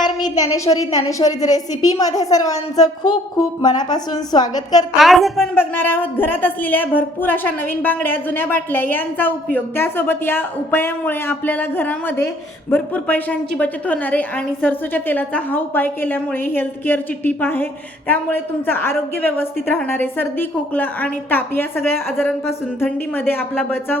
नमस्कार मी ज्ञानेश्वरी. ज्ञानेश्वरीज रेसिपीमध्ये सर्वांचं खूप खूप मनापासून स्वागत करते. आज आपण बघणार आहोत घरात असलेल्या भरपूर अशा नवीन बांगड्या जुन्या बाटल्या यांचा उपयोग. त्यासोबत या उपायामुळे आपल्याला घरामध्ये भरपूर पैशांची बचत होणार आहे आणि सरसोच्या तेलाचा हा उपाय केल्यामुळे हेल्थ केअरची टीप आहे. त्यामुळे तुमचं आरोग्य व्यवस्थित राहणार आहे. सर्दी खोकला आणि ताप या सगळ्या आजारांपासून थंडीमध्ये आपला बचाव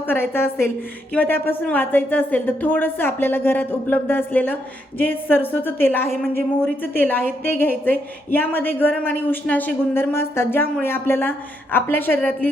करायचा असेल किंवा त्यापासून वाचायचं असेल तर थोडंसं आपल्याला घरात उपलब्ध असलेलं जे सरसोचं तेल आहे म्हणजे मोहरीचं तेल आहे ते घ्यायचंय. यामध्ये गरम आणि उष्ण असे गुणधर्म असतात ज्यामुळे आपल्याला आपल्या शरीरातली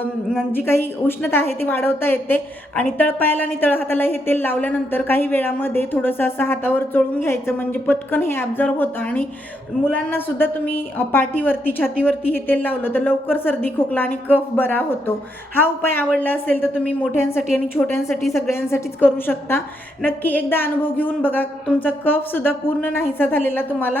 जी काही उष्णता आहे ती वाढवता येते. आणि तळपायाला आणि तळहाताला हे तेल लावल्यानंतर काही वेळामध्ये थोडंसं असं हातावर चोळून घ्यायचं म्हणजे पटकन हे ॲब्झर्व होतं. आणि मुलांना सुद्धा तुम्ही पाठीवरती छातीवरती हे तेल लावलं तर लवकर सर्दी खोकला आणि कफ बरा होतो. हा उपाय आवडला असेल तर तुम्ही मोठ्यांसाठी आणि छोट्यांसाठी सगळ्यांसाठीच करू शकता. नक्की एकदा अनुभव घेऊन बघा तुमचा कफ सुद्धा पूर्ण नाहीसा झालेला तुम्हाला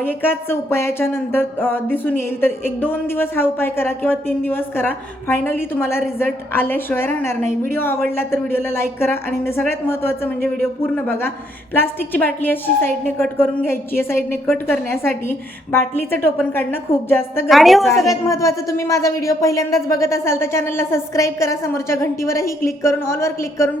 एकाच उपायाच्या नंतर दिसून येईल. तर एक दोन दिवस हा उपाय करा किंवा तीन दिवस करा. फायनली तुम्हाला रिझल्ट आल्याशिवाय राहणार नाही. व्हिडिओ आवडला तर व्हिडिओला लाईक करा आणि सगळ्यात महत्त्वाचं म्हणजे व्हिडिओ पूर्ण बघा. प्लास्टिकची बाटली अशी साईडने कट करून घ्यायची आहे. साईडने कट करण्यासाठी बाटलीचं टोपण काढणं खूप जास्त आणि हो सगळ्यात महत्त्वाचं तुम्ही माझा व्हिडिओ पहिल्यांदाच बघत असाल तर चॅनलला सबस्क्राईब करा. समोरच्या घंटीवरही क्लिक करून ऑलवर क्लिक करून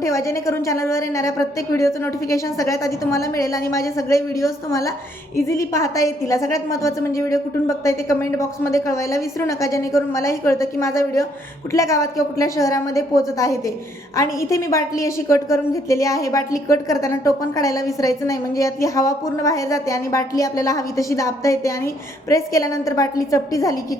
ठेवा. जेणेकरून चॅनलवर येणाऱ्या प्रत्येक व्हिडिओचं नोटिफिकेशन सगळ्यात आधी तुम्हाला मिळेल आणि माझे सगळे व्हिडिओज तुम्हाला इझिली पाहता येतील. सगळ्यात महत्त्वाचं म्हणजे व्हिडिओ कुठून बघताय ते कमेंट बॉक्समध्ये कळवायला विसरू नका. जेणेकरून मलाही कळतं की माझा व्हिडिओ कुठल्या गावात किंवा कुठल्या शहरामध्ये पोहोचत आहे ते. आणि इथे मी बाटली अशी कट करून घेतलेली आहे. बाटली कट करताना टोपण काढायला विसरायचं नाही. म्हणजे यातली हवा पूर्ण बाहेर जाते आणि बाटली आपल्याला हवी तशी दाबता येते आणि प्रेस केल्यानंतर बाटली चपटी झाली की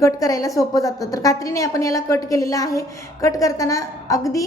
कट करायला सोपं जातं. तर कात्रीने आपण याला कट केलेला आहे. कट करताना अगदी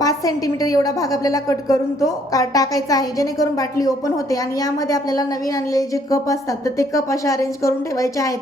पाच सेंटीमीटर एवढा भाग आपल्याला कट करून तो का टाकायचा आहे. जेणेकरून बाटली ओपन होते आणि यामध्ये आपल्याला नवीन आणलेले जे कप असतात तर ते कप असे अरेंज करून ठेवायचे आहेत.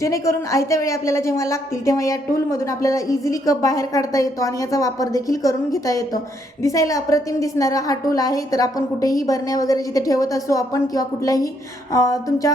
जेणेकरून आयत्या वेळी आपल्याला जेव्हा लागतील तेव्हा या टूलमधून आपल्याला इझिली कप बाहेर काढता येतो आणि याचा वापर देखील करून घेता येतो. दिसायला अप्रतिम दिसणारा हा टूल आहे तर आपण कुठेही भरण्या वगैरे जिथे ठेवत असो आपण किंवा कुठल्याही तुमच्या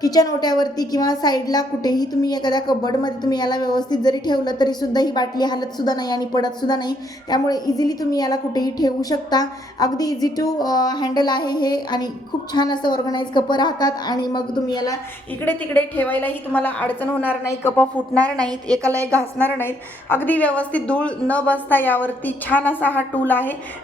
किचन ओट्यावरती किंवा साईडला कुठेही तुम्ही एखाद्या कबडमध्ये तुम्ही याला व्यवस्थित जरी ठेवलं तरी सुद्धा ही बाटली हालत सुद्धा नाही आणि पडत सुद्धा नाही. त्यामुळे इझिली तुम्ही याला कुठेही ठेवू शकता. अगदी इझी टू हँडल आहे हे आणि खूप छान असं ऑर्गनाईज कपं राहतात आणि मग तुम्ही याला इकडे तिकडे ठेवायलाही तुम्हाला अडचण होणार नाही कपं फुटणार नाहीत एकाला एक घासणार नाहीत. अगदी व्यवस्थित धूळ न बसता यावरती छान असा हा टूल आहे.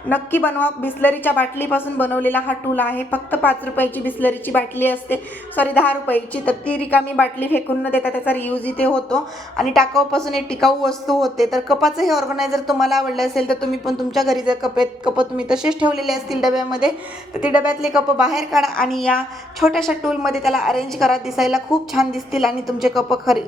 नक्की बनवा. बिस्लरीच्या बाटलीपासून बनवलेला हा टूल आहे. फक्त पाच रुपयाची बिस्लरीची बाटली असते. सॉरी दहा रुपये रुपयाची तर ती रिकामी बाटली फेकून न देता त्याचा रियूज इथे होतो. आणि टाकाऊपासून एक टिकाऊ वस्तू होते. तर कपाचं हे ऑर्गनायझर तुम्हाला आवडलं असेल तर तुम्ही पण तुमच्या घरी जर कप कपं तुम्ही तसेच ठेवलेले असतील डब्यामध्ये तर ते डब्यातले कपं बाहेर काढा आणि या छोट्याशा टूलमध्ये त्याला अरेंज करा. दिसायला खूप छान दिसतील आणि तुमचे कपं खर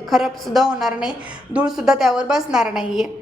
खराबसुद्धा होणार नाही धूळसुद्धा त्यावर बसणार नाही आहे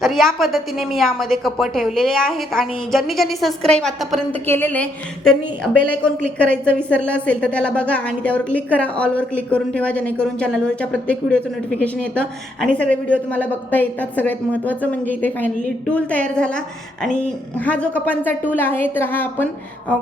तर या पद्धतीने मी यामध्ये कपं ठेवलेले आहेत आणि ज्यांनी ज्यांनी सबस्क्राईब आतापर्यंत केलेले त्यांनी बेल आयकॉन क्लिक करायचं विसरलं असेल तर त्याला बघा आणि त्यावर क्लिक करा. ऑलवर क्लिक करून ठेवा जेणेकरून चॅनलवरच्या प्रत्येक व्हिडिओचं नोटिफिकेशन येतं आणि सगळे व्हिडिओ तुम्हाला बघता येतात. सगळ्यात महत्त्वाचं म्हणजे इथे फायनली टूल तयार झाला आणि हा जो कपांचा टूल आहे तर हा आपण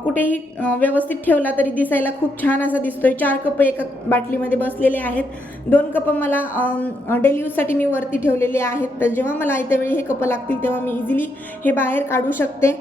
कुठेही व्यवस्थित ठेवला तरी दिसायला खूप छान असा दिसतोय. चार कप एका बाटलीमध्ये बसलेले आहेत. दोन कप मला डेली यूजसाठी मी वरती ठेवलेले आहेत. तर जेव्हा मला इथे ज्यावेळी हे कपं लागतील तेव्हा मी इझिली हे बाहेर काढू शकते.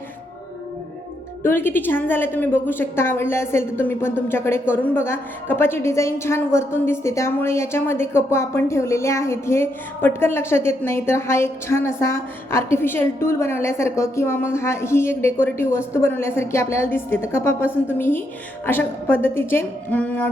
टूल किती छान झालं तुम्ही बघू शकता. आवडलं असेल तर तुम्ही पण तुमच्याकडे करून बघा. कपाची डिझाईन छान वरतून दिसते त्यामुळे याच्यामध्ये कपं आपण ठेवलेले आहेत हे पटकन लक्षात येत नाही. तर हा एक छान असा आर्टिफिशियल टूल बनवल्यासारखं किंवा मग हा ही एक डेकोरेटिव्ह वस्तू बनवल्यासारखी आपल्याला दिसते. तर कपापासून तुम्ही ही अशा पद्धतीचे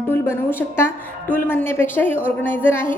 टूल बनवू शकता. टूल म्हणण्यापेक्षा हे ऑर्गनायझर आहे.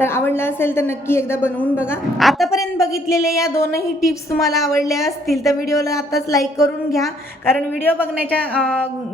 तर आवडलं असेल तर नक्की एकदा बनवून बघा. आतापर्यंत बघितलेले या दोनही टिप्स तुम्हाला आवडल्या असतील तर व्हिडिओला आताच लाईक करून घ्या. कारण व्हिडिओ बघण्याच्या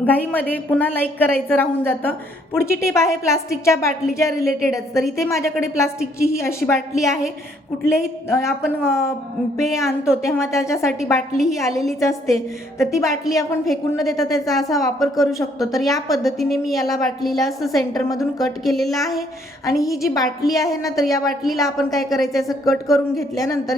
घाईमध्ये पुन्हा लाईक करायचं राहून जातं. पुढची टिप आहे प्लास्टिकच्या बाटलीच्या रिलेटेडच तर इथे माझ्याकडे प्लास्टिकची ही अशी बाटली आहे. कुठलेही आपण अं, पेय आणतो तेव्हा त्याच्यासाठी बाटली ही आलेलीच असते. तर ती बाटली आपण फेकून न देता त्याचा असा वापर करू शकतो. तर या पद्धतीने मी याला बाटलीला असं सेंटरमधून कट केलेलं आहे. आणि ही जी बाटली आहे ना तर या बाटलीला आपण काय करायचं असं कट करून घेतल्यानंतर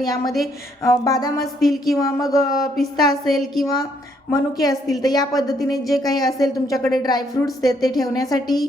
यामध्ये बदाम असतील किंवा मग पिस्ता असेल किंवा मनुके असतील तर या पद्धतीने जे काही असेल तुमच्याकडे ड्रायफ्रुट्स ते ते ठेवण्यासाठी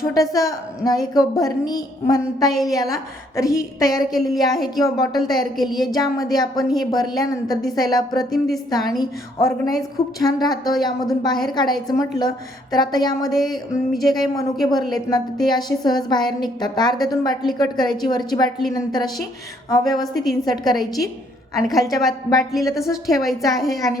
छोटंसं एक भरणी म्हणता येईल याला. तर ही तयार केलेली आहे किंवा बॉटल तयार केली आहे ज्यामध्ये आपण हे भरल्यानंतर दिसायला अप्रतिम दिसतं आणि ऑर्गनाईज खूप छान राहतं. यामधून बाहेर काढायचं म्हटलं तर आता यामध्ये मी जे काही मनुके भरलेत ना ते असे सहज बाहेर निघतात. अर्ध्यातून बाटली कट करायची वरची बाटली नंतर अशी व्यवस्थित इन्सर्ट करायची. आणि खालच्या बात बाटलीला तसंच ठेवायचं आहे. आणि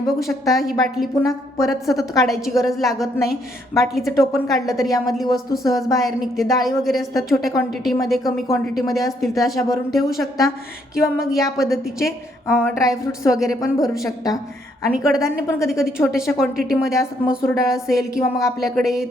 बघू शकता ही बाटली पुन्हा परत सतत काढायची गरज लागत नाही. बाटलीचं टोपण काढलं तर यामधली वस्तू सहज बाहेर निघते. डाळी वगैरे असतात छोट्या क्वांटिटीमध्ये कमी क्वांटिटीमध्ये असतील तर अशा भरून ठेवू शकता. किंवा मग या पद्धतीचे ड्रायफ्रुट्स वगैरे पण भरू शकता. आणि कडधान्य पण कधी कधी छोट्याशा क्वांटिटीमध्ये असतात. मसूर डाळ असेल किंवा मग आपल्याकडे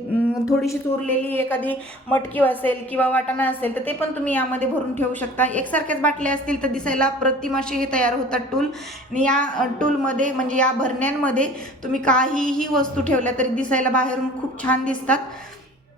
थोडीशी चुरलेली एखादी मटकी असेल किंवा वाटाणा असेल तर ते पण तुम्ही यामध्ये भरून ठेवू शकता. एकसारख्याच बाटल्या असतील तर दिसायला प्रतिम असे हे तयार होतात टूल. आणि या टूलमध्ये म्हणजे या भरण्यांमध्ये तुम्ही काहीही वस्तू ठेवल्या तरी दिसायला बाहेरून खूप छान दिसतात.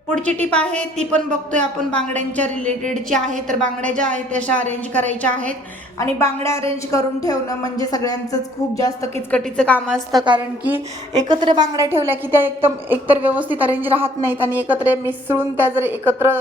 पुढची टीप आहे ती पण बघतोय आपण बांगड्यांच्या रिलेटेडची आहे तर बांगड्या ज्या आहेत त्या अशा अरेंज करायच्या आहेत. आणि बांगड्या अरेंज करून ठेवणं म्हणजे सगळ्यांचंच खूप जास्त किचकटीचं काम असतं कारण की एकत्र बांगड्या ठेवल्या की त्या एकदम एकतर व्यवस्थित अरेंज राहत नाहीत आणि एकत्र मिसळून त्या जर एकत्र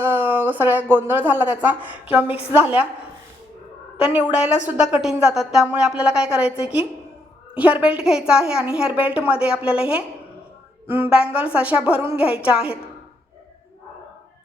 सगळ्या गोंधळ झाला त्याचा किंवा मिक्स झाल्या त्या निवडायला सुद्धा कठीण जातात. त्यामुळे आपल्याला काय करायचं आहे की हेअर बेल्ट घ्यायचा आहे आणि हेअर बेल्टमध्ये आपल्याला हे बँगल्स अशा भरून घ्यायच्या आहेत.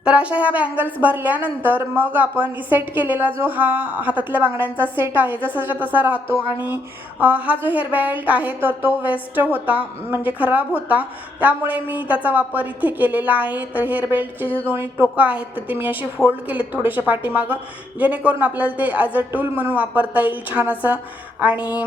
तर अशा ह्या बँगल्स भरल्यानंतर मग आपण सेट केलेला जो हा हातातल्या बांगड्यांचा सेट आहे जसाच्या तसा राहतो. आणि हा जो हेअर बेल्ट आहे तर तो वेस्ट होता म्हणजे खराब होता. त्यामुळे मी त्याचा वापर इथे केलेला आहे. तर हेअर बेल्टचे जे दोन्ही टोकं आहेत तर ते मी असे फोल्ड केलेत थोडेसे पाठीमागं. जेणेकरून आपल्याला ते ॲज अ टूल म्हणून वापरता येईल छान असं. आणि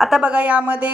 आता बघा यामध्ये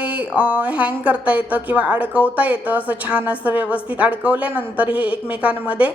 हँग करता येतं किंवा अडकवता येतं असं छान असं व्यवस्थित अडकवल्यानंतर हे एकमेकांमध्ये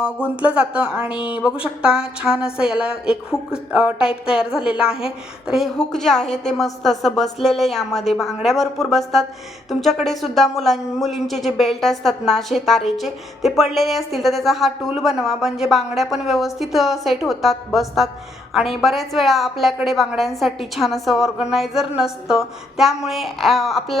गुंतलं जातं. आणि बघू शकता छान असं याला एक हुक टाईप तयार झालेला आहे. तर हे हुक जे आहे ते मस्त असं बसलेलं आहे यामध्ये. भांगड्या भरपूर बसतात. तुमच्याकडे सुद्धा मुलां मुलींचे जे बेल्ट असतात ना असे तारेचे ते पडलेले असतील तर त्याचा हा टूल बनवा. म्हणजे बांगड्या पण व्यवस्थित सेट होतात बसतात. आणि बऱ्याच वेळा आपल्याकडे बांगड्यांसाठी छान असं ऑर्गनायझर नसतं. त्यामुळे आपल्याला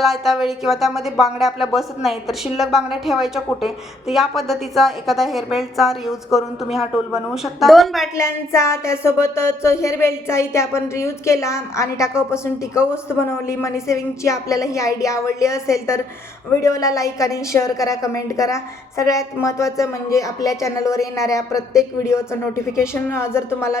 आपल्याला त्यावेळी किंवा त्यामध्ये बांगड्या आपल्या बसत नाही तर शिल्लक बांगड्या ठेवायच्या कुठे? तर या पद्धतीचा एखादा हेअर बेल्टचा रियूज करून तुम्ही हा टोल बनवू शकता. दोन बाटल्यांचा त्यासोबतच हेअर बेल्टचा इथे आपण रियूज केला आणि टाकाऊपासून टिकाऊ वस्तू बनवली. मनी सेविंगची आपल्याला ही आयडिया आवडली असेल तर व्हिडिओला लाईक आणि शेअर करा कमेंट करा. सगळ्यात महत्त्वाचं म्हणजे आपल्या चॅनलवर येणाऱ्या प्रत्येक व्हिडिओचं नोटिफिकेशन जर तुम्हाला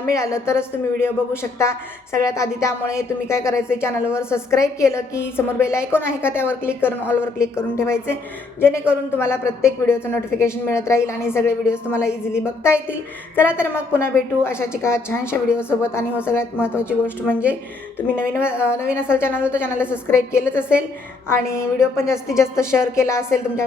मिळालं तरच तुम्ही व्हिडिओ बघू शकता. सगळ्यात आधी त्यामुळे तुम्ही काय करायचं चॅनलवर सबस्क्राईब केलं की समोर बेल आयकॉन आहे का त्यावर क्लिक करून ऑलवर क्लिक करून ठेवायचे. जेणेकरून तुम्हाला प्रत्येक व्हिडिओचं नोटिफिकेशन मिळत राहील आणि सगळे व्हिडिओज तुम्हाला इझिली बघता येतील. चला तर मग पुन्हा भेटू अशाच एका छानशा व्हिडिओसोबत आणि हो सगळ्यात महत्त्वाची गोष्ट म्हणजे तुम्ही नवीन नवीन असाल चॅनलवर तर चॅनलला सबस्क्राईब केलंच असेल. आणि व्हिडिओ पण जास्तीत जास्त शेअर केला असेल तुमच्या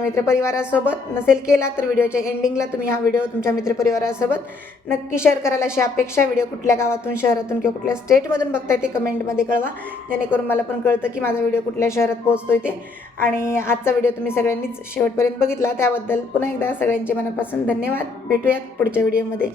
मित्रपरिवारासोबत नसेल केला तर व्हिडिओच्या एंडिंगला तुम्ही हा व्हिडिओ तुमच्या मित्रपरिवारासोबत नक्की शेअर करायला अशी अपेक्षा व्हिडिओ कुठल्या गावातून शहरातून किंवा कुठल्या स्टेटमधून बघताय ते कमेंटमध्ये कळवा. जेणेकरून मला पण कळतं की माझा व्हिडिओ कुठल्या शहरात पोहोचतोय ते. आणि आजचा व्हिडिओ तुम्ही सगळ्यांनीच शेवटपर्यंत बघितला. त्याबद्दल पुन्हा एकदा सगळ्यांचे मनापासून धन्यवाद. भेटूयात पुढच्या व्हिडिओमध्ये